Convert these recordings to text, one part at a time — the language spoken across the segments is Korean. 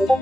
고고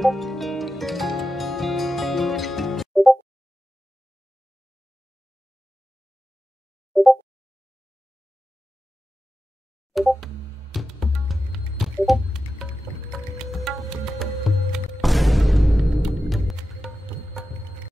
you